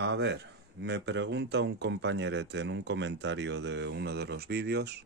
A ver, me pregunta un compañerete en un comentario de uno de los vídeos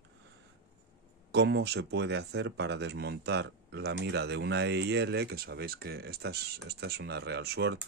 cómo se puede hacer para desmontar la mira de una EIL, que sabéis que esta es, esta es una Real Sword,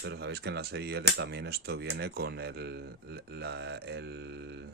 pero sabéis que en las EIL también esto viene con el, el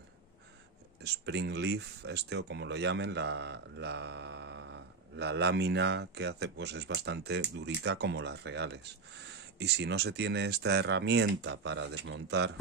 Spring Leaf, este o como lo llamen, la, la, la lámina que hace pues es bastante durita como las reales. Y si no se tiene esta herramienta para desmontar,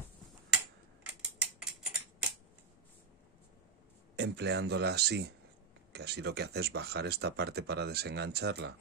empleándola así, que así lo que hace es bajar esta parte para desengancharla,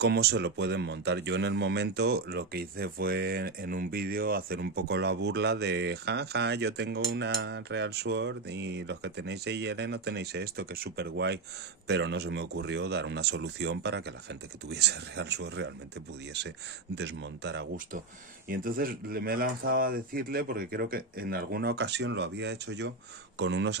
cómo se lo pueden montar. Yo en el momento lo que hice fue en un vídeo hacer un poco la burla de jaja, yo tengo una Real Sword y los que tenéis IL no tenéis esto, que es súper guay, pero no se me ocurrió dar una solución para que la gente que tuviese Real Sword realmente pudiese desmontar a gusto. Y entonces me he lanzado a decirle, porque creo que en alguna ocasión lo había hecho yo, con unos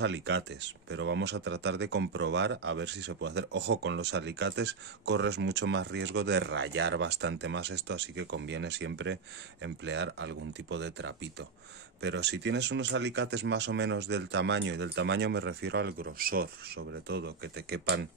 alicates, pero vamos a tratar de comprobar a ver si se puede hacer. Ojo, con los alicates corres mucho más riesgo de rayar bastante más esto, así que conviene siempre emplear algún tipo de trapito. Pero si tienes unos alicates más o menos del tamaño, y del tamaño me refiero al grosor, sobre todo, que te quepan,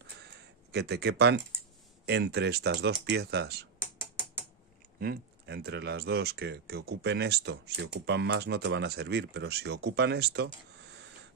que te quepan entre estas dos piezas, entre las dos que, que ocupen esto, si ocupan más no te van a servir, pero si ocupan esto,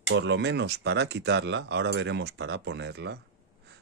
por lo menos para quitarla, ahora veremos para ponerla,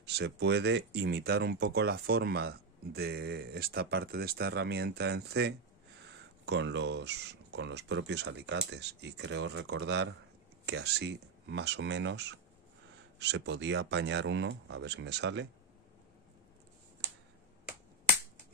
se puede imitar un poco la forma de esta parte de esta herramienta en C con los, con los propios alicates y creo recordar que así más o menos se podía apañar uno, a ver si me sale,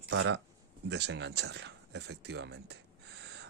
para desengancharla, efectivamente.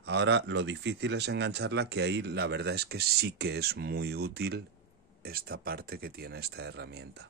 Ahora lo difícil es engancharla, que ahí la verdad es que sí que es muy útil esta parte que tiene esta herramienta.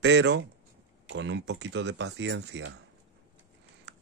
Pero con un poquito de paciencia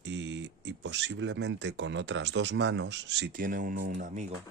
y, posiblemente con otras dos manos, si tiene uno un amigo,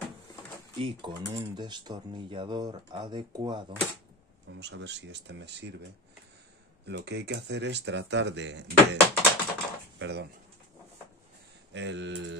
y con un destornillador adecuado, vamos a ver si este me sirve, lo que hay que hacer es tratar de... de perdón el,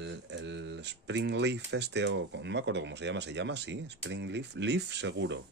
Spring Leaf este, o no me acuerdo cómo se llama, se llama así, Spring Leaf, Leaf seguro,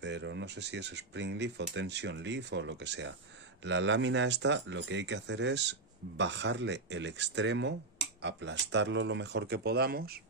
pero no sé si es Spring Leaf o Tension Leaf o lo que sea. La lámina esta lo que hay que hacer es bajarle el extremo, aplastarlo lo mejor que podamos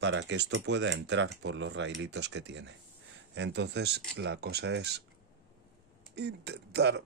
para que esto pueda entrar por los railitos que tiene. Entonces la cosa es intentar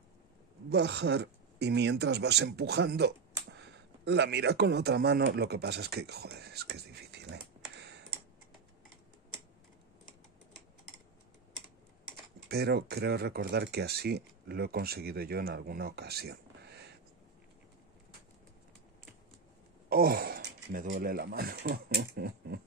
bajar y mientras vas empujando la mira con otra mano. Lo que pasa es que, joder, es que es difícil, ¿eh? Pero creo recordar que así lo he conseguido yo en alguna ocasión. ¡Oh! Me duele la mano.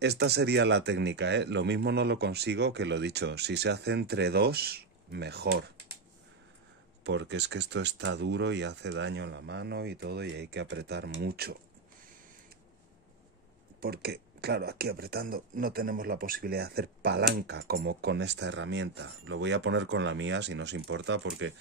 Esta sería la técnica, ¿eh? Lo mismo no lo consigo que lo dicho. Si se hace entre dos, mejor porque es que esto está duro y hace daño en la mano y todo y hay que apretar mucho. Porque, claro, aquí apretando no tenemos la posibilidad de hacer palanca como con esta herramienta. Lo voy a poner con la mía si nos importa porque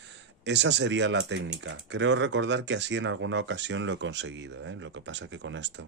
esa sería la técnica. Creo recordar que así en alguna ocasión lo he conseguido. ¿eh? Lo que pasa que con esto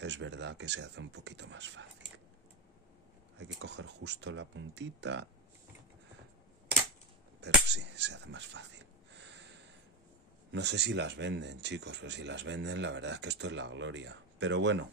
es verdad que se hace un poquito más fácil. Hay que coger justo la puntita pero sí, se hace más fácil. No sé si las venden, chicos, pero si las venden, la verdad es que esto es la gloria. Pero bueno,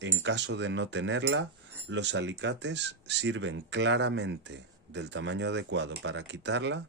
en caso de no tenerla, los alicates sirven claramente del tamaño adecuado para quitarla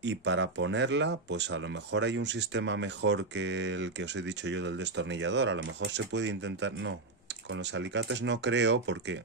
y para ponerla, pues a lo mejor hay un sistema mejor que el que os he dicho yo del destornillador. A lo mejor se puede intentar... No, con los alicates no creo porque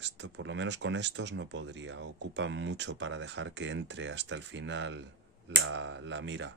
esto, por lo menos con estos no podría. Ocupa mucho para dejar que entre hasta el final la, la mira.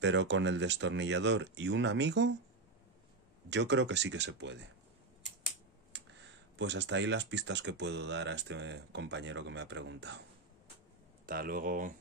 Pero con el destornillador y un amigo, yo creo que sí que se puede. Pues hasta ahí las pistas que puedo dar a este compañero que me ha preguntado. Hasta luego.